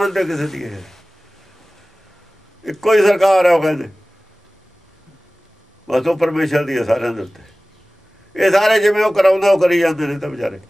ਮੰਨਦੇ ਕਿਸੇ ਦੀ ਇਹ ਇੱਕੋ ਹੀ ਸਰਕਾਰ ਹੈ ਉਹ ਕਹਿੰਦੇ। ਬਸ ਉਹ ਪਰਮੇਸ਼ਰ ਦੀ ਹੈ ਸਾਰਿਆਂ ਦੇ ਉੱਤੇ। ਇਹ ਸਾਰੇ ਜਿਵੇਂ ਉਹ ਕਰਾਉਂਦਾ ਉਹ ਕਰੀ ਜਾਂਦੇ ਨੇ ਤਾਂ ਵਿਚਾਰੇ।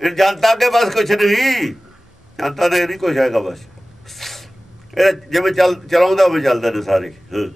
ਇਹ ਜਨਤਾ ਕੇ ਬਸ ਕੁਝ ਨਹੀਂ। ਜਨਤਾ ਦੇ ਨਹੀਂ ਕੁਝ ਹੈਗਾ ਬਸ। ਇਹ ਜਿਵੇਂ ਚੱਲ ਚਲਾਉਂਦਾ ਉਹ ਚੱਲਦੇ ਨੇ ਸਾਰੇ। ਹਾਂ।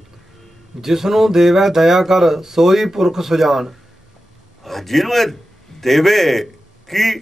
ਜਿਸ ਨੂੰ ਦੇਵੈ ਦਇਆ ਕਰ ਸੋਈ ਪੁਰਖ ਸੁਜਾਨ। ਹਾਂ, ਜਿਹਨੂੰ ਇਹ ਦੇਵੇ ਕੀ?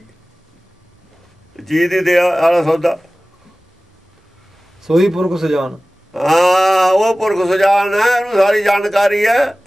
ਜੀ ਦੀ ਦਇਆ ਵਾਲਾ ਸੌਦਾ। ਸੋਈ ਪੁਰਖ ਸੁਜਾਨ। ਹਾਂ, ਉਹ ਪੁਰਖ ਸੁਜਾਨ ਹੈ, ਉਹਨੂੰ ਸਾਰੀ ਜਾਣਕਾਰੀ ਹੈ।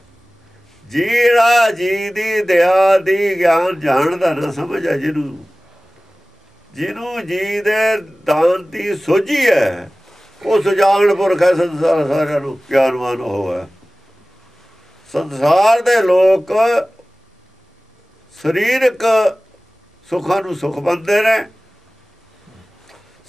ਜਿਹੜਾ ਜੀ ਦੀ ਦਇਆ ਦੀ ਗਿਆਨ ਜਾਣਦਾ ਨਾ, ਸਮਝ ਹੈ ਜਿਹਨੂੰ। ਜਿਹਨੂੰ ਜੀ ਦੇ ਦਾਨ ਦੀ ਸੋਝੀ ਹੈ, ਉਹ ਸੁਜਾਨ ਪੁਰਖ ਹੈ, ਸੰਸਾਰ ਸਾਰਿਆਂ ਨੂੰ ਗਿਆਨਵਾਨ ਹੋਇਆ ਸੰਸਾਰ ਦੇ ਲੋਕ ਸਰੀਰਕ ਸੁੱਖਾਂ ਨੂੰ ਸੁਖ ਬੰਦੇ ਨੇ,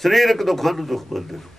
ਸਰੀਰਕ ਦੁੱਖਾਂ ਨੂੰ ਦੁੱਖ ਬੰਦੇ ਨੇ।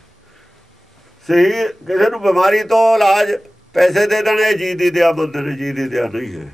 ਸਹੀ, ਕਿਸੇ ਨੂੰ ਬਿਮਾਰੀ ਤੋਂ ਇਲਾਜ ਪੈਸੇ ਦੇ ਦੇਣੇ, ਜੀ ਦੀ ਦਿਆ ਬੰਦੇ ਨੇ, ਜੀ ਦੀ ਦਿਆ ਨਹੀਂ ਹੈ।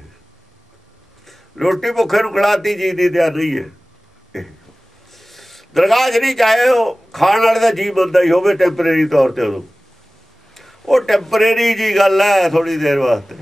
ਰੋਟੀ ਭੁੱਖੇ ਨੂੰ ਖਿਲਾਤੀ, ਜੀ ਦੀ ਦਿਆ ਨਹੀਂ ਹੈ। ਇਹ। ਦਰਗਾਹ 'ਚ ਨਹੀਂ ਚਾਹੇ ਉਹ, ਖਾਣ ਵਾਲੇ ਦਾ ਜੀ ਬੰਦਾ ਹੀ ਹੋਵੇ ਟੈਂਪਰੇਰੀ ਤੌਰ ਤੇ ਉਦੋਂ ਉਹ ਟੈਂਪਰੇਰੀ ਜੀ ਗੱਲ ਹੈ ਥੋੜੀ ਦੇਰ ਵਾਸਤੇ।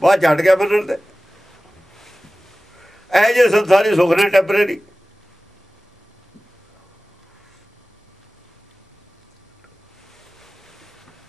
ਬਾਅਦ ਛੱਡ ਗਿਆ ਮੰਨਣ ਤੇ। ਇਹ ਜੇ ਸੰਸਾਰੀ ਸੁੱਖ ਨੇ ਟੈਂਪਰੇਰੀ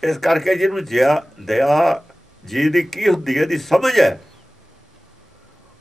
ਇਸ ਕਰਕੇ ਜਿਹਨੂੰ ਜਿਆ ਦਇਆ ਜੀ ਦੀ ਕੀ ਹੁੰਦੀ ਹੈ ਦੀ ਸਮਝ ਹੈ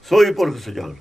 ਸੋਈ ਪੁਰਖ ਸੁਜਾਨ।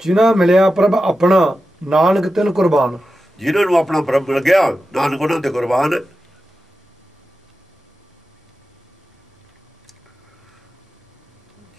ਜਿਨਾ ਮਿਲਿਆ ਪ੍ਰਭ ਆਪਣਾ ਨਾਨਕ ਤਿਨ ਕੁਰਬਾਨ। ਜਿਨ੍ਹਾਂ ਨੂੰ ਆਪਣਾ ਪ੍ਰਭ ਮਿਲ ਗਿਆ ਨਾਨਕ ਉਹਨਾਂ ਤੇ ਕੁਰਬਾਨ।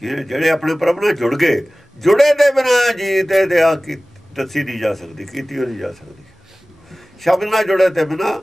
ਜਿਹੜੇ ਆਪਣੇ ਪ੍ਰਭ ਨਾਲ ਜੁੜ ਗਏ ਜੁੜੇ ਦੇ ਬਿਨਾ ਜੀ ਤੇ ਦਇਆ ਕੀ ਦੱਸੀ ਨਹੀਂ ਜਾ ਸਕਦੀ ਕੀਤੀ ਨਹੀਂ ਜਾ ਸਕਦੀ। ਸ਼ਬਦ ਨਾਲ ਜੁੜੇ ਤੇ ਬਿਨਾ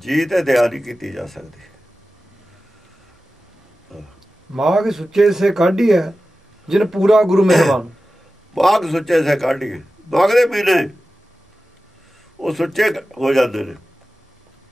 ਜੀ ਤੇ ਦਇਆ ਨਹੀਂ ਕੀਤੀ ਜਾ ਸਕਦੀ। ਮਾਗ ਸੁੱਚੇ ਸੇ ਕਾਢੀ ਹੈ ਜਿਨ ਪੂਰਾ ਗੁਰੂ ਮਿਹਰਬਾਨ। ਬਾਗ ਸੁੱਚੇ ਸੇ ਕਾਢੀਏ ਬਾਗ ਦੇ ਮਹੀਨੇ ਉਹ ਸੁੱਚੇ ਹੋ ਜਾਂਦੇ ਨੇ।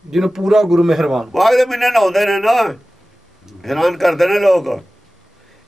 ਜਿਨ ਪੂਰਾ ਗੁਰੂ ਮਿਹਰਬਾਨ। ਬਾਗ ਦੇ ਮਹੀਨੇ ਨਹਾਉਂਦੇ ਨੇ ਨਾ ਹੈਰਾਨ ਕਰਦੇ ਨੇ ਲੋਕ।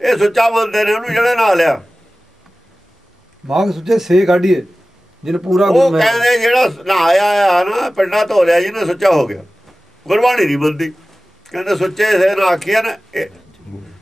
ਇਹ ਸੁੱਚਾ ਮੰਨਦੇ ਨੇ ਉਹਨੂੰ ਜਿਹੜੇ ਨਹਾ ਲਿਆ। ਮਾਗ ਸੁੱਚੇ ਸੇ ਕਾਢੀ ਹੈ ਜਿਨ ਪੂਰਾ ਗੁਰੂ ਉਹ ਕਹਿੰਦੇ ਜਿਹੜਾ ਨਹਾਇਆ ਆ ਨਾ ਪਿੰਡਾਂ ਧੋ ਲਿਆ ਜਿਹਨੇ ਸੁੱਚਾ ਹੋ ਗਿਆ। ਗੁਰਬਾਣੀ ਨਹੀਂ ਬੰਦੀ ਕਹਿੰਦੇ ਸੁੱਚੇ ਸੇ ਨਾ ਆਖਿਆ ਨਾ ਇਹ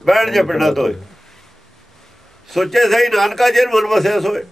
ਬੈਠ ਜੇ ਪਿੰਡਾਂ ਧੋਏ ਸੁੱਚੇ ਸਹੀ ਨਾਨਕਾ ਜੀ ਮਨ ਵਸਿਆ ਸੋਏ।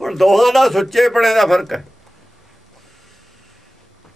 ਹੁਣ ਦੋਹਾਂ ਦਾ ਸੁੱਚੇ ਪੜੇ ਦਾ ਫ਼ਰਕ ਹੈ।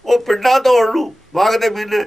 ਉਹ ਪਿੰਡਾਂ ਧੋਣ ਨੂੰ ਬਾਗ ਦੇ ਮਹੀਨੇ।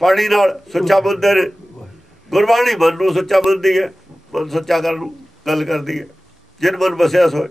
ਪਾਣੀ ਨਾਲ ਸੁੱਚਾ ਬੰਦੇ ਨੇ। ਗੁਰਬਾਣੀ ਮਨ ਨੂੰ ਸੁੱਚਾ ਬੰਦੀ ਹੈ, ਮਨ ਸੁੱਚਾ ਕਰਨ ਨੂੰ ਗੱਲ ਕਰਦੀ ਹੈ। ਜਿਨ ਮਨ ਵਸਿਆ ਸੋਏ।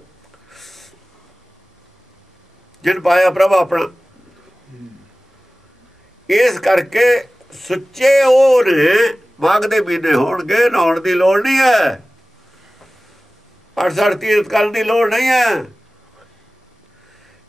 ਜਿਨ ਪਾਇਆ ਪ੍ਰਭ ਆਪਣਾ। ਇਸ ਕਰਕੇ ਸੁੱਚੇ ਉਹ ਨੇ ਬਾਗ ਦੇ ਮਹੀਨੇ ਹੋਣਗੇ ਨਹਾਉਣ ਦੀ ਲੋੜ ਨਹੀਂ ਹੈ। ਅੜਸੜ ਤੀਰਥ ਕਰਨ ਦੀ ਲੋੜ ਨਹੀਂ ਹੈ।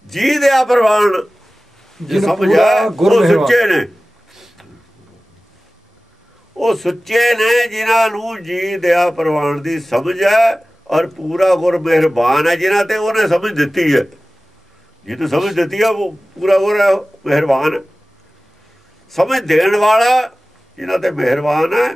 ਜੀ ਦੇ ਆ ਪ੍ਰਵਾਨ ਜੇ ਜਿਨ ਸਮਝ ਪੂਰਾ ਆ ਗੁਰੂ ਸੁੱਚੇ ਨੇ। ਉਹ ਸੁੱਚੇ ਨੇ ਜਿਨ੍ਹਾਂ ਨੂੰ ਜੀ ਦਿਆ ਪ੍ਰਵਾਨ ਦੀ ਸਮਝ ਹੈ ਔਰ ਪੂਰਾ ਗੁਰ ਮਿਹਰਬਾਨ ਹੈ ਜਿਨ੍ਹਾਂ ਤੇ ਉਹਨੇ ਸਮਝ ਦਿੱਤੀ ਹੈ। ਜਿਹਨੂੰ ਸਮਝ ਦਿੱਤੀ ਹੈ ਉਹ ਪੂਰਾ ਗੁਰ ਮਿਹਰਬਾਨ ਹੈ। ਸਮਝ ਦੇਣ ਵਾਲਾ ਜਿਨ੍ਹਾਂ ਤੇ ਮਿਹਰਬਾਨ ਹੈ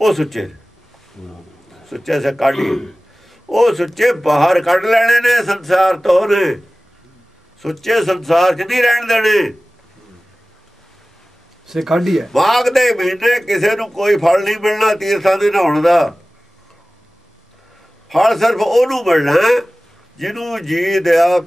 ਉਹ ਸੁੱਚੇ। ਸੁੱਚੇ ਸੇ ਕਾਢੀ ਉਹ ਸੁੱਚੇ ਬਾਹਰ ਕੱਢ ਲੈਣੇ ਨੇ ਸੰਸਾਰ ਤੋਂ ਨੇ। ਸੁੱਚੇ ਸੰਸਾਰ 'ਚ ਨਹੀਂ ਰਹਿਣ ਦੇਣੇ। ਸੇ ਕਾਢੀ ਹੈ ਬਾਗ ਦੇ ਮਹੀਨੇ ਕਿਸੇ ਨੂੰ ਕੋਈ ਫਲ ਨਹੀਂ ਮਿਲਣਾ ਤੀਰਥਾਂ ਦੇ ਨਹਾਉਣ ਦਾ। ਫਲ ਸਿਰਫ ਉਹਨੂੰ ਮਿਲਣਾ ਜਿਹਨੂੰ ਜੀ ਦਇਆ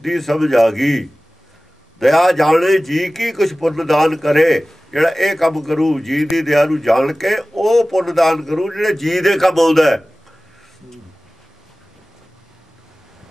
ਦੀ ਸਮਝ ਆ ਗਈ। ਦਇਆ ਜਾਣੇ ਜੀ ਕੀ ਕੁਛ ਪੁੰਨ ਦਾਨ ਕਰੇ? ਜਿਹੜਾ ਇਹ ਕੰਮ ਕਰੂ, ਜੀ ਦੀ ਦਇਆ ਨੂੰ ਜਾਣ ਕੇ ਉਹ ਪੁੰਨ ਦਾਨ ਕਰੂ, ਜਿਹੜਾ ਜੀ ਦੇ ਕੰਮ ਆਉਂਦਾ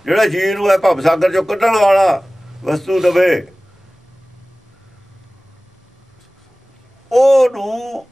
ਜਿਹੜਾ ਜੀ ਨੂੰ ਹੈ ਭਵ ਸਾਗਰ ਚੋਂ ਕੱਢਣ ਵਾਲਾ ਵਸਤੂ ਦਵੇ, ਉਹਨੂੰ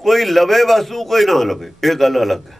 ਕੋਈ ਲਵੇ ਵਸੂ ਕੋਈ ਨਾ ਲਵੇ। ਇਹ ਗੱਲ ਅਲੱਗ ਹੈ।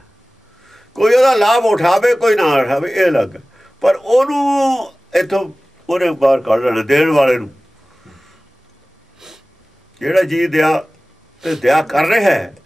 ਕੋਈ ਉਹਦਾ ਲਾਭ ਉਠਾਵੇ, ਕੋਈ ਨਾ ਉਠਾਵੇ, ਇਹ ਅਲੱਗ ਹੈ। ਪਰ ਉਹਨੂੰ ਇਥੋਂ ਉਹਨੇ ਬਾਹਰ ਕੱਢ ਲੈਣਾ, ਦੇਣ ਵਾਲੇ ਨੂੰ। ਜਿਹੜਾ ਜੀ ਦਿਆ ਤੇ ਦਿਆ ਕਰ ਰਿਹਾ ਹੈ,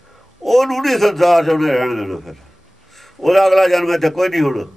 ਉਹਨੂੰ ਨਹੀਂ ਸੰਸਾਰ ਚ ਉਹਨੇ ਰਹਿਣ ਦੇਣਾ ਫਿਰ। ਉਹਦਾ ਅਗਲਾ ਜਨਮ ਇੱਥੇ ਕੋਈ ਨਹੀਂ ਹੋਣਾ।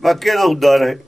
ਬਾਕੀ ਦਾ ਹੁੰਦਾ ਰਹੇ।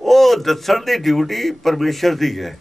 ਉਹ ਦੱਸਣ ਦੀ ਡਿਊਟੀ ਪਰਮੇਸ਼ਰ ਦੀ ਹੈ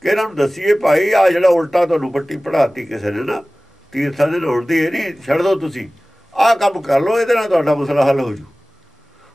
ਕਿ ਇਹਨਾਂ ਨੂੰ ਦਸੀਏ ਭਾਈ ਆ ਜਿਹੜਾ ਉਲਟਾ ਤੁਹਾਨੂੰ ਪੱਟੀ ਪੜਾਤੀ ਕਿਸੇ ਨੇ ਨਾ, ਤੀਰਥਾਂ ਦੇ ਨਹਾਉਣ ਦੀ, ਇਹ ਨਹੀਂ ਛੱਡ ਦੋ ਤੁਸੀਂ। ਆਹ ਕੰਮ ਕਰ ਲਓ, ਇਹਦੇ ਨਾਲ ਤੁਹਾਡਾ ਮਸਲਾ ਹੱਲ ਹੋ ਜੂ।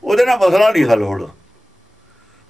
ਉਹਦੇ ਨਾਲ ਮਸਲਾ ਨਹੀਂ ਹੱਲ ਹੋਣਾ।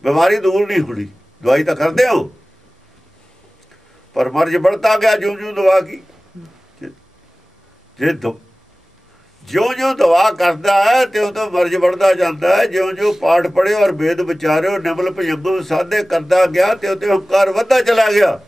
ਬਿਮਾਰੀ ਦੂਰ ਨਹੀਂ ਹੋਣੀ ਦਵਾਈ ਤਾਂ ਕਰਦੇ ਹੋ। ਪਰ ਮਰਜ ਬੜਤਾ ਗਿਆ ਜੂ ਜੂ ਦਵਾ ਕੀ ਜੇ ਜਿਉਂ ਜਿਉਂ ਦਵਾ ਕਰਦਾ ਹੈ ਤੇ ਉਹਦਾ ਮਰਜ ਵੜਦਾ ਜਾਂਦਾ ਹੈ। ਜਿਉਂ ਜਿਉਂ ਪਾਠ ਪੜਿਓ ਔਰ ਬੇਦ ਵਿਚਾਰਿਓ, ਨਿਮਲ ਭਜੰਗੋ ਸਾਧੇ ਕਰਦਾ ਗਿਆ ਤੇ ਉਹ ਤੇ ਹੰਕਾਰ ਵੱਧਦਾ ਚਲਾ ਗਿਆ।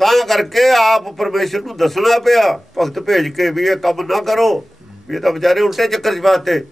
ਤਾਂ ਕਰਕੇ ਆਪ ਪਰਮੇਸ਼ਰ ਨੂੰ ਦੱਸਣਾ ਪਿਆ, ਭਗਤ ਭੇਜ ਕੇ ਵੀ ਇਹ ਕੰਮ ਨਾ ਕਰੋ। ਇਹ ਤਾਂ ਵਿਚਾਰੇ ਉਲਟੇ ਚੱਕਰ ਚ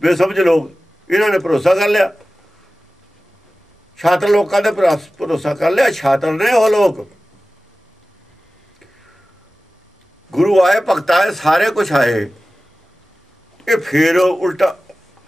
ਬੇ ਸਮਝ ਲੋ ਇਹਨਾਂ ਨੇ ਭਰੋਸਾ ਕਰ ਲਿਆ। ਛਾਤਰ ਲੋਕਾਂ ਦੇ ਭਰੋਸ- ਭਰੋਸਾ ਕਰ ਲਿਆ, ਛਾਤਰ ਨੇ ਉਹ ਲੋਕ। ਗੁਰੂ ਆਏ, ਭਗਤ ਆਏ, ਸਾਰੇ ਕੁਝ ਆਏ। ਇਹ ਫੇਰ ਉਲਟਾ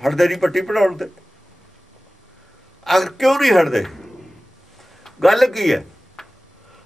ਹਟਦੇ ਨਹੀਂ ਪੱਟੀ ਪੜਾਉਣ ਤੇ। ਅਗਰ ਕਿਉਂ ਨਹੀਂ ਹਟਦੇ? ਗੱਲ ਕੀ ਹੈ?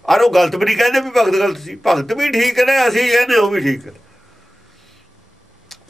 ਆਰ ਉਹ ਗਲਤ ਵੀ ਨਹੀਂ ਕਹਿੰਦੇ ਵੀ ਭਗਤ ਗਲਤ ਸੀ। ਭਗਤ ਵੀ ਠੀਕ ਨੇ, ਅਸੀਂ ਕਹਿੰਦੇ ਉਹ ਵੀ ਠੀਕ।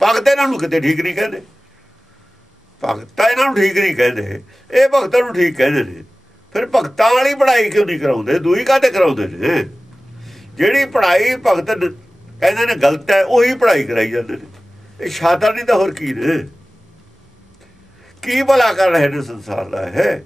ਭਗਤ ਇਹਨਾਂ ਨੂੰ ਕਿਤੇ ਠੀਕ ਨਹੀਂ ਕਹਿੰਦੇ। ਭਗਤਾਂ ਇਹਨਾਂ ਨੂੰ ਠੀਕ ਨਹੀਂ ਕਹਿੰਦੇ। ਇਹ ਭਗਤਾਂ ਨੂੰ ਠੀਕ ਕਹਿੰਦੇ ਨੇ। ਫਿਰ ਭਗਤਾਂ ਵਾਲੀ ਪੜ੍ਹਾਈ ਕਿਉਂ ਨਹੀਂ ਕਰਾਉਂਦੇ? ਦੂਈ ਕਾਤੇ ਕਰਾਉਂਦੇ ਨੇ? ਜਿਹੜੀ ਪੜ੍ਹਾਈ ਭਗਤ ਕਹਿੰਦੇ ਨੇ ਗਲਤ ਹੈ, ਉਹੀ ਪੜ੍ਹਾਈ ਕਰਾਈ ਜਾਂਦੇ ਨੇ। ਇਹ ਸ਼ਾਤਰ ਨਹੀਂ ਤਾਂ ਹੋਰ ਕੀ ਨੇ? ਕੀ ਭਲਾ ਕਰ ਰਹੇ ਨੇ ਸੰਸਾਰ ਦਾ ਹੈ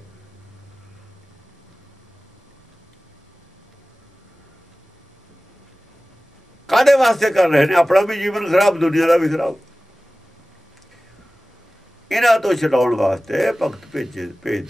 ਕਾਦੇ ਵਾਸਤੇ ਕਰ ਰਹੇ ਨੇ? ਆਪਣਾ ਵੀ ਜੀਵਨ ਖਰਾਬ, ਦੁਨੀਆ ਦਾ ਵੀ ਖਰਾਬ। ਇਹਨਾਂ ਤੋਂ ਛਡਾਉਣ ਵਾਸਤੇ ਭਗਤ ਭੇਜੇ, ਭੇਜ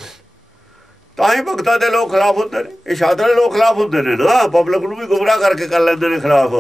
ਤਾਂ ਹੀ ਭਗਤਾਂ ਦੇ ਲੋਕ ਖਰਾਬ ਹੁੰਦੇ ਨੇ। ਇਹ ਸ਼ਾਦਰ ਦੇ ਲੋਕ ਖਰਾਬ ਹੁੰਦੇ ਨੇ ਨਾ। ਪਬਲਿਕ ਨੂੰ ਵੀ ਗੁੰਮਰਾਹ ਕਰਕੇ ਕਰ ਲੈਂਦੇ ਨੇ ਖਰਾਬ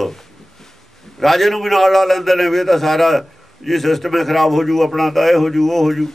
ਰਾਜੇ ਨੂੰ ਵੀ ਨਾਲ ਲਾ ਲੈਂਦੇ ਨੇ ਵੀ ਇਹ ਤਾਂ ਸਾਰਾ ਜੀ ਸਿਸਟਮ ਹੀ ਖਰਾਬ ਹੋ ਜੂ, ਆਪਣਾ ਤਾਂ ਇਹ ਹੋ ਜੂ, ਉਹ ਹੋ ਜੂ।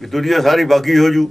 ਵੀ ਦੁਨੀਆ ਸਾਰੀ ਬਾਕੀ ਹੋ ਜੂ।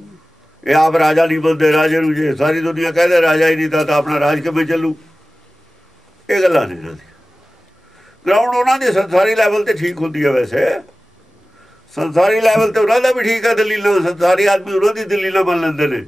ਇਹ ਆਪ ਰਾਜਾ ਨਹੀਂ ਬੰਦੇ ਰਾਜੇ ਨੂੰ ਜੇ ਸਾਰੀ ਦੁਨੀਆ ਕਹਿੰਦੇ ਰਾਜਾ ਹੀ ਨਹੀਂ, ਤਾਂ ਆਪਣਾ ਰਾਜ ਕਿਵੇਂ ਚੱਲੂ? ਇਹ ਗੱਲਾਂ ਨੇ ਇਹਨਾਂ ਦੀ ਗਰਾਊਂਡ ਉਹਨਾਂ ਦੇ ਸੰਸਾਰੀ ਲੈਵਲ ਤੇ ਠੀਕ ਹੁੰਦੀ ਹੈ ਵੈਸੇ। ਸੰਸਾਰੀ ਲੈਵਲ ਤੇ ਉਹਨਾਂ ਦਾ ਵੀ ਠੀਕ ਹੈ ਦਲੀਲਾਂ, ਸੰਸਾਰੀ ਆਦਮੀ ਉਹਨਾਂ ਦੀ ਦਲੀਲਾਂ ਮੰਨ ਲੈਂਦੇ ਨੇ।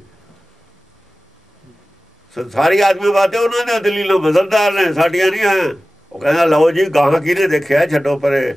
ਸੰਸਾਰੀ ਆਦਮੀ ਬਾਤੇ ਉਹਨਾਂ ਦੀਆਂ ਦਲੀਲਾਂ ਬਦਲਦਾਰ ਨੇ, ਸਾਡੀਆਂ ਨਹੀਂ ਹੈ ਉਹ ਕਹਿੰਦਾ, ਲਓ ਜੀ, ਗਾਹਾਂ ਕਿਹਨੇ ਦੇਖਿਆ? ਛੱਡੋ ਪਰੇ।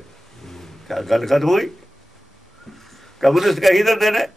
ਕਿਆ ਗੱਲ ਖਤਮ ਹੋਈ? ਕਮਿਊਨਿਸਟ ਕਹੀ ਦਿੰਦੇ ਨੇ।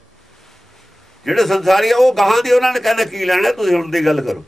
ਜਿਹੜੇ ਸੰਸਾਰੀ ਆ, ਉਹ ਗਾਹਾਂ ਦੀ ਉਹਨਾਂ ਨੇ ਕਹਿੰਦਾ, ਕੀ ਲੈਣਾ? ਤੁਸੀਂ ਹੁਣ ਦੀ ਗੱਲ ਕਰੋ।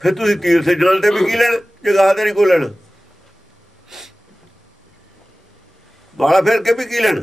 ਫਿਰ ਤੁਸੀਂ ਤੀਰ ਸੇ ਜਲ ਤੇ ਵੀ ਕੀ ਲੈਣ? ਜਗਾਹ ਤੇ ਨਹੀਂ ਕੋ ਲੈਣਾ। ਬਾਲਾ ਫੇਰ ਕੇ ਵੀ ਕੀ ਲੈਣਾ?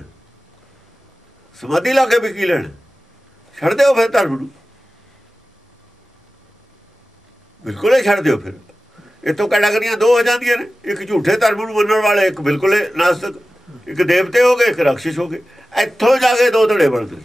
ਸਮਾਧੀ ਲਾ ਕੇ ਵੀ ਕੀ ਲੈਣ? ਛੱਡ ਦਿਓ ਫਿਰ ਧਰਮ ਨੂੰ। ਬਿਲਕੁਲ ਹੀ ਛੱਡ ਦਿਓ ਫਿਰ। ਇਤੋਂ ਕੈਟਾਗਰੀਆਂ ਦੋ ਹੋ ਜਾਂਦੀਆਂ ਨੇ। ਇੱਕ ਝੂਠੇ ਧਰਮ ਨੂੰ ਮੰਨਣ ਵਾਲੇ, ਇੱਕ ਬਿਲਕੁਲ ਨਾਸਤਕ। ਇੱਕ ਦੇਵਤੇ ਹੋ ਗਏ, ਇੱਕ ਰਾਖਸ਼ ਹੋ ਗਏ। ਇੱਥੋਂ ਜਾ ਕੇ ਦੋ ਧੜੇ ਬਣਦੇ ਨੇ।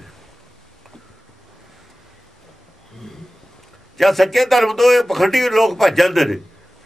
ਜਾਂ ਸੱਚੇ ਧਰਮ ਤੋਂ ਇਹ ਪਖੰਡੀ ਲੋਕ ਭੱਜ ਜਾਂਦੇ ਨੇ,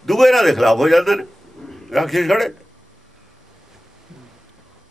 ਦੂਏ ਇਹਨਾਂ ਦੇ ਖਿਲਾਫ ਹੋ ਜਾਂਦੇ ਨੇ ਰਾਖਸ਼ ਖੜੇ।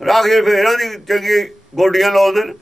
ਰਾਖਸ਼ ਫਿਰ ਇਹਨਾਂ ਦੀ ਚੰਗੀ ਗੋਡੀਆਂ ਲਾਉਂਦੇ ਨੇ।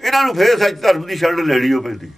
ਇਹਨਾਂ ਨੂੰ ਫੇਰ ਸੱਚ ਧਰਮ ਦੀ ਸ਼ਰਨ ਲੈਣੀ ਹੋ ਪੈਂਦੀ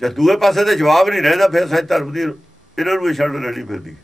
ਜਦ ਦੂਏ ਪਾਸੇ ਤੇ ਜਵਾਬ ਨਹੀਂ ਰਹਿੰਦਾ, ਫਿਰ ਸੱਚ ਧਰਮ ਦੀ ਇਹਨਾਂ ਨੂੰ ਵੀ ਸ਼ਰਨ ਲੈਣੀ ਪੈਂਦੀ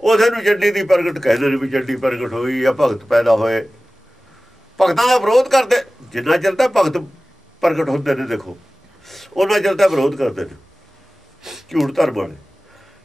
ਉਥੇ ਨੂੰ ਜੱਡੀ ਦੀ ਪ੍ਰਗਟ ਕਹਿੰਦੇ ਨੇ ਵੀ ਜੱਡੀ ਪ੍ਰਗਟ ਹੋਈ ਜਾਂ ਭਗਤ ਪੈਦਾ ਹੋਏ। ਭਗਤਾਂ ਦਾ ਵਿਰੋਧ ਕਰਦੇ, ਜਿੰਨਾ ਚਿਰ ਤਾਂ ਭਗਤ ਪ੍ਰਗਟ ਹੁੰਦੇ ਨੇ ਦੇਖੋ, ਉਹਨਾਂ ਚਿਰ ਤਾਂ ਵਿਰੋਧ ਕਰਦੇ ਨੇ, ਝੂਠ ਧਰਮ ਵਾਲੇ।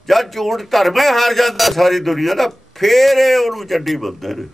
ਜਦ ਝੂਠ ਧਰਮੇ ਹਾਰ ਜਾਂਦਾ ਸਾਰੀ ਦੁਨੀਆ ਦਾ, ਫੇਰ ਇਹ ਉਹਨੂੰ ਚੱਡੀ ਬੰਦੇ ਨੇ।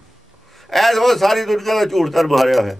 ਐਸ ਵਾਰ ਸਾਰੀ ਦੁਨੀਆ ਦਾ ਝੂਠ ਧਰਮ ਹਾਰਿਆ ਹੋਇਆ।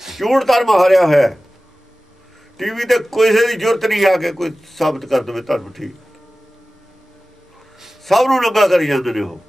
ਝੂਠ ਧਰਮ ਹਾਰਿਆ ਹੋਇਆ। ਟੀਵੀ ਤੇ ਕਿਸੇ ਦੀ ਜ਼ਰੂਰਤ ਨਹੀਂ ਆ ਕੇ ਕੋਈ ਸਾਬਤ ਕਰ ਦੇਵੇ ਧਰਮ ਠੀਕ। ਸਭ ਨੂੰ ਨੰਗਾ ਕਰੀ ਜਾਂਦੇ ਨੇ ਉਹ।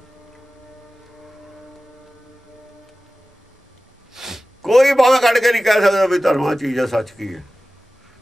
ਕੋਈ ਬਾਹ ਕੱਢ ਕੇ ਨਹੀਂ ਕਹਿ ਸਕਦਾ ਵੀ ਧਰਮਾ ਚੀਜ਼ ਹੈ ਸੱਚ ਕੀ ਹੈ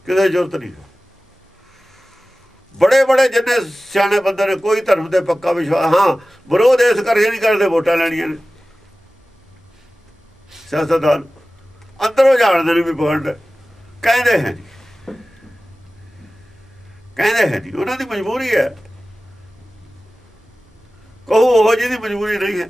ਕਿਸੇ ਜ਼ਰੂਰਤ ਨਹੀਂ ਬੜੇ ਬੜੇ ਜਿੰਨੇ ਸਿਆਣੇ ਬੰਦੇ ਨੇ, ਕੋਈ ਧਰਮ ਤੇ ਪੱਕਾ ਵਿਸ਼ਵਾਸ, ਹਾਂ, ਵਿਰੋਧ ਇਸ ਕਰਕੇ ਨਹੀਂ ਕਰਦੇ, ਵੋਟਾਂ ਲੈਣੀਆਂ ਨੇ। ਸਿਆਸਤਦਾਨ ਅੰਦਰੋਂ ਜਾਣਦੇ ਨੇ ਵੀ ਪਖੰਡ ਕਹਿੰਦੇ ਹੈ ਨਹੀਂ ਕਹਿੰਦੇ ਹੈ ਜੀ, ਉਹਨਾਂ ਦੀ ਮਜਬੂਰੀ ਹੈ। ਕਹੋ, ਉਹ ਜਿਹਦੀ ਮਜਬੂਰੀ ਨਹੀਂ ਹੈ,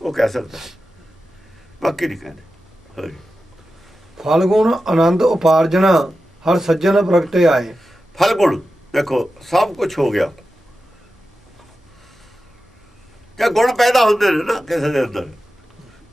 ਉਹ ਕਹਿ ਸਕਦਾ। ਬਾਕੀ ਨਹੀਂ ਕਹਿੰਦੇ। ਫਲਗੁਣ ਆਨੰਦ ਉਪਾਰਜਣਾ ਹਰ ਸੱਜਣ ਪ੍ਰਗਟੇ ਆਏ। ਫਲ ਗੁਣ ਦੇਖੋ ਸਭ ਕੁਝ ਹੋ ਗਿਆ। ਕਿ ਗੁਣ ਪੈਦਾ ਹੁੰਦੇ ਨੇ ਨਾ ਕਿਸੇ ਦੇ ਅੰਦਰ।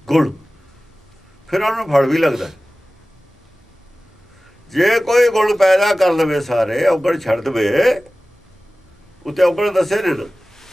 ਗੁਣ ਫਿਰ ਉਹਨੂੰ ਫਲ ਵੀ ਲੱਗਦਾ। ਜੇ ਕੋਈ ਗੁਣ ਪੈਦਾ ਕਰ ਲਵੇ ਸਾਰੇ ਔਗਣ ਛੱਡ ਦਵੇ ਉਤੇ ਔਗਣ ਦੱਸੇ ਨੇ ਨਾ।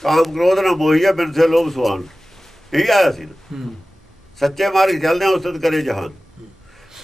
ਕਾਮ ਕ੍ਰੋਧ ਨਾ ਮੋਹੀਆ ਬਿਨ ਸੇ ਲੋਭ ਸੁਆਨ ਇਹ ਆਇਆ ਸੀ ਨਾ। ਸੱਚੇ ਮਾਰਗ ਚੱਲਦੇ ਆ ਕਰੇ ਜਹਾਨ।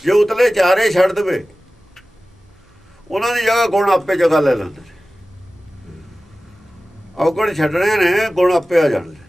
ਜੇ ਉਤਲੇ ਚਾਰੇ ਛੱਡ ਦੇਵੇ, ਉਹਨਾਂ ਦੀ ਜਗ੍ਹਾ ਗੁਣ ਆਪੇ ਜਗ੍ਹਾ ਲੈ ਲੈਂਦੇ ਨੇ। ਔਗਣ ਛੱਡਣੇ ਨੇ, ਗੁਣ ਆਪੇ ਆ ਜਾਣਗੇ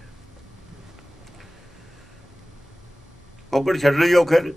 ਔਗਣ ਛੱਡਣੇ ਔਖੇ ਨੇ।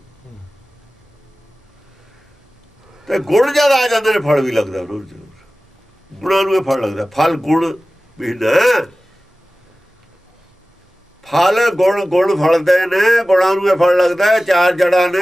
ਤੇ ਗੁਣ ਜਦ ਆ ਜਾਂਦੇ ਨੇ, ਫਲ ਵੀ ਲੱਗਦਾ ਉਹਨੂੰ ਜ਼ਰੂਰ। ਗੁਣਾਂ ਨੂੰ ਇਹ ਫਲ ਲੱਗਦਾ। ਫਲ ਗੁਣ ਵੀ ਨਾ। ਫਲ ਗੁਣ ਗੁਣ ਫਲਦੇ ਨੇ ਗੁਣਾਂ ਨੂੰ ਇਹ ਫਲ ਲੱਗਦਾ ਚਾਰ ਜੜਾਂ ਨੇ।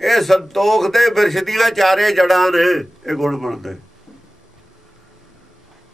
ਇਹ ਸੰਤੋਖ ਦੇ ਬਿਰਸ਼ ਦੀਆਂ ਚਾਰੇ ਜੜਾਂ ਨੇ ਇਹ ਗੁਣ ਬਣਦੇ।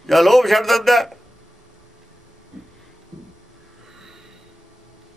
ਜਾਂ ਲੋਭ ਛੱਡ ਦਿੰਦਾ ਹੈ,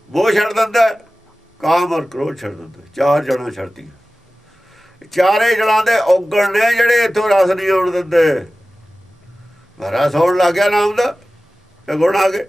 ਉਹ ਛੱਡ ਦਿੰਦਾ ਕਾਮ ਔਰ ਕ੍ਰੋਧ ਛੱਡ ਦਿੰਦਾ ਚਾਰ ਜੜਾਂ ਛੱਡਦੀਆਂ। ਚਾਰੇ ਜੜਾਂ ਦੇ ਔਗਣ ਨੇ ਜਿਹੜੇ ਇੱਥੋਂ ਰਸ ਨਹੀਂ ਆਉਣ ਦਿੰਦੇ। ਰਸ ਆਉਣ ਲੱਗ ਗਿਆ ਨਾਮ ਦਾ। ਤੇ ਗੁਣ ਆ ਗਏ।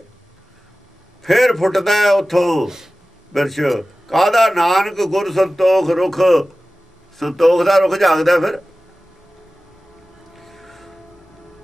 ਫੇਰ ਫੁੱਟਦਾ ਹੈ ਉੱਥੋਂ ਬਿਰਸ਼। ਕਾਦਾ ਨਾਨਕ ਗੁਰ ਸੰਤੋਖ ਰੁਖ? ਸੰਤੋਖ ਦਾ ਰੁਖ ਜਾਗਦਾ ਫਿਰ।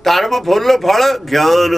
ਧਰਮ ਫੁੱਲ ਫਲ ਗਿਆਨ।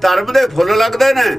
ਧਰਮ ਦੇ ਫੁੱਲ ਲੱਗਦੇ ਨੇ।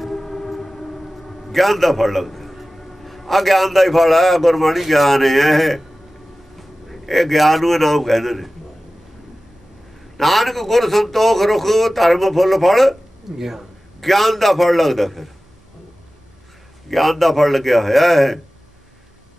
ਗਿਆਨ ਦਾ ਫਲ ਲੱਗਦਾ। ਆ ਗਿਆਨ ਦਾ ਹੀ ਫਲ ਹੈ ਗੁਰਬਾਣੀ ਗਿਆਨ ਹੈ ਇਹ। ਇਹ ਗਿਆਨ ਨੂੰ ਨਾਮ ਕਹਿੰਦੇ ਨੇ। ਨਾਨਕ ਗੁਰ ਸੰਤੋਖ ਰੁਖ ਧਰਮ ਫੁੱਲ ਫਲ। ਗਿਆ ਗਿਆਨ ਦਾ ਫਲ ਲੱਗਦਾ ਫਿਰ। ਗਿਆਨ ਦਾ ਫਲ ਲੱਗਿਆ ਹੋਇਆ ਹੈ।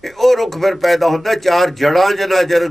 ਇਹ ਉਹ ਰੁੱਖ ਫਿਰ ਪੈਦਾ ਹੁੰਦਾ ਚਾਰ ਜੜਾਂ ਜਿੰਨਾ ਚਿਰ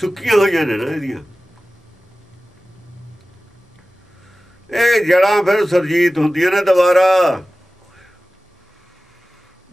ਸੁੱਕੀਆਂ ਹੋਈਆਂ ਨੇ ਨਾ ਇਹਦੀਆਂ। ਇਹ ਜੜਾਂ ਫਿਰ ਸਰਜੀਤ ਹੁੰਦੀਆਂ ਨੇ ਦੁਬਾਰਾ।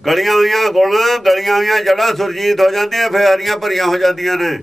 ਗਲੀਆਂ ਹੋਈਆਂ ਗੁਣ ਗਲੀਆਂ ਹੋਈਆਂ ਜੜਾਂ ਸੁਰਜੀਤ ਹੋ ਜਾਂਦੀਆਂ ਫਿਰ ਹਰੀਆਂ ਭਰੀਆਂ ਹੋ ਜਾਂਦੀਆਂ ਨੇ।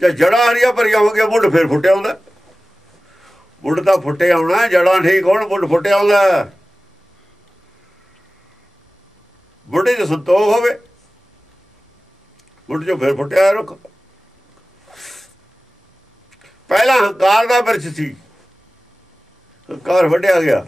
ਜੇ ਜੜਾਂ ਹਰੀਆਂ ਭਰੀਆਂ ਹੋ ਗਿਆ ਮੁੱਢ ਫਿਰ ਫੁੱਟਿਆ ਹੁੰਦਾ। ਮੁੱਢ ਤਾਂ ਫੁੱਟੇ ਆਉਣਾ, ਜੜਾਂ ਠੀਕ ਹੋਣ, ਮੁੱਢ ਫੁੱਟਿਆ ਆਉਂਦਾ ਬੁੱਢੇ ਚ ਸੰਤੋਖ ਹੋਵੇ। ਮੁੱਢ ਚ ਫਿਰ ਫੁੱਟਿਆ ਰੁੱਖ। ਪਹਿਲਾ ਹੰਕਾਰ ਦਾ ਬਿਰਛ ਸੀ। ਹੰਕਾਰ ਵੱਢਿਆ ਗਿਆ।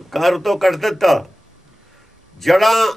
ਹੰਕਾਰ ਤੋਂ ਕੱਟ ਦਿੱਤਾ। ਜੜਾਂ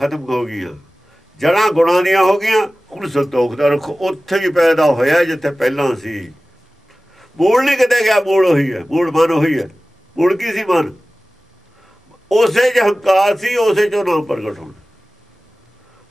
ਖਤਮ ਹੋ ਗਈਆਂ। ਜੜਾਂ ਗੁਣਾਂ ਦੀਆਂ ਹੋ ਗਈਆਂ ਹੁਣ ਸੰਤੋਖ ਦਾ ਰੁੱਖ, ਉੱਥੇ ਹੀ ਪੈਦਾ ਹੋਇਆ ਜਿੱਥੇ ਪਹਿਲਾਂ ਸੀ। ਮੂਲ ਨਹੀਂ ਕਿਤੇ ਗਿਆ, ਮੂਲ ਉਹੀ ਹੈ, ਮੂਲ ਮਨ ਉਹੀ ਹੈ। ਮੂਲ ਕੀ ਸੀ ਮਨ? ਉਸੇ ਚ ਹੰਕਾਰ ਸੀ, ਉਸੇ ਚੋਂ ਨਾਮ ਪ੍ਰਗਟ ਹੋਣਾ।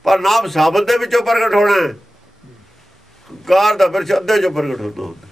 ਪਰ ਨਾਮ ਸਾਬਤ ਦੇ ਵਿੱਚੋਂ ਪ੍ਰਗਟ ਹੋਣਾ ਹੈ। ਹੰਕਾਰ ਦਾ ਫਿਰ ਅੱਧੇ ਚੋਂ ਪ੍ਰਗਟ ਹੁੰਦਾ ਹੁੰਦਾ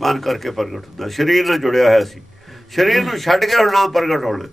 ਮਨ ਕਰਕੇ ਪ੍ਰਗਟ ਹੁੰਦਾ ਸਰੀਰ ਨਾਲ ਜੁੜਿਆ ਹੋਇਆ ਸੀ। ਸਰੀਰ ਨੂੰ ਛੱਡ ਕੇ ਹੁਣ ਨਾਮ ਪ੍ਰਗਟ ਹੋਣਾ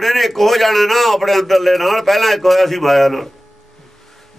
ਹੁਣ ਇਹਨੇ ਇੱਕ ਹੋ ਜਾਣਾ ਨਾ ਆਪਣੇ ਅੰਦਰਲੇ ਨਾਲ ਪਹਿਲਾਂ ਇੱਕ ਹੋਇਆ ਸੀ ਮਾਇਆ ਨਾਲ।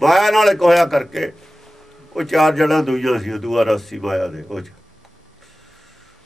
ਮਾਇਆ ਨਾਲ ਇੱਕ ਹੋਇਆ ਕਰਕੇ। ਉਹ ਚਾਰ ਜੜਾਂ ਦੂਈਆਂ ਸੀ ਦੂਆ ਰਸ ਸੀ ਮਾਇਆ ਦੇ ਉਹ 'ਚ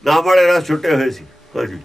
ਨਾਮ ਵਾਲੇ ਰਸ ਛੁੱਟੇ ਹੋਏ ਸੀ ਹਾਂਜੀ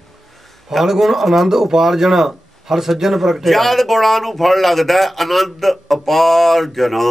ਫਲ ਗੁਣ ਆਨੰਦ ਉਪਾਰਜਣਾ ਹਰ ਸੱਜਣ ਪ੍ਰਗਟੇ। ਜਦ ਗੁਣਾਂ ਨੂੰ ਫਲ ਲੱਗਦਾ ਆਨੰਦ ਅਪਾਰ ਜਨਾ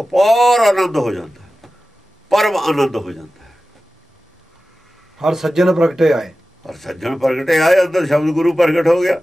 ਅਪਾਰ ਆਨੰਦ ਹੋ ਜਾਂਦਾ। ਪਰਮ ਆਨੰਦ ਹੋ ਜਾਂਦਾ। ਹਰ ਸੱਜਣ ਪ੍ਰਗਟੇ ਆਏ। ਪਰ ਸੱਜਣ ਪ੍ਰਗਟੇ ਆਏ ਅੰਦਰ ਸ਼ਬਦ ਗੁਰੂ ਪ੍ਰਗਟ ਹੋ ਗਿਆ।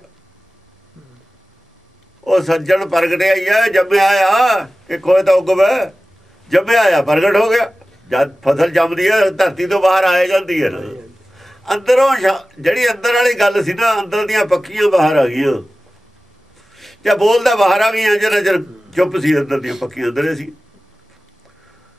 ਉਹ ਸੱਜਣ ਪ੍ਰਗਟੇ ਆਇਆ ਜੰਮਿਆ ਆ ਇੱਕ ਹੋਏ ਤਾਂ ਉਗਵੇ ਜੰਮਿਆ ਆ, ਪ੍ਰਗਟ ਹੋ ਗਿਆ। ਜਦ ਫਸਲ ਜੰਮਦੀ ਹੈ ਧਰਤੀ ਤੋਂ ਬਾਹਰ ਆਏ ਜਾਂਦੀ ਹੈ ਅੰਦਰੋਂ ਜਿਹੜੀ ਅੰਦਰ ਵਾਲੀ ਗੱਲ ਸੀ ਨਾ, ਅੰਦਰ ਦੀਆਂ ਪੱਕੀਆਂ ਬਾਹਰ ਆ ਗਈਆਂ। ਜੇ ਬੋਲਦਾ ਬਾਹਰ ਆ ਗਈਆਂ ਜਿਹੜਾ ਜਰ ਚੁੱਪ ਸੀ, ਅੰਦਰ ਦੀਆਂ ਪੱਕੀਆਂ ਅੰਦਰੇ ਸੀ।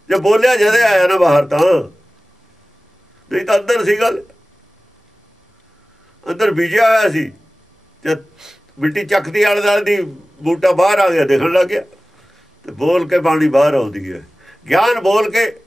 ਜੇ ਬੋਲਿਆ ਜਦੇ ਆਇਆ ਨਾ ਬਾਹਰ ਤਾਂ। ਨਹੀਂ ਤਾਂ ਅੰਦਰ ਸੀ ਗੱਲ। ਅੰਦਰ ਬੀਜਿਆ ਹੋਇਆ ਸੀ। ਤੇ ਮਿੱਟੀ ਚੱਕਦੀ ਆਲੇ ਦੁਆਲੇ ਦੀ ਬੂਟਾ ਬਾਹਰ ਆ ਗਿਆ, ਦੇਖਣ ਲੱਗ ਗਿਆ। ਤੇ ਬੋਲ ਕੇ ਬਾਣੀ ਬਾਹਰ ਆਉਂਦੀ ਹੈ। ਗਿਆਨ ਬੋਲ ਕੇ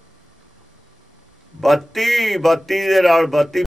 ਬੱਤੀ ਬੱਤੀ ਦੇ ਨਾਲ ਬੱਤੀ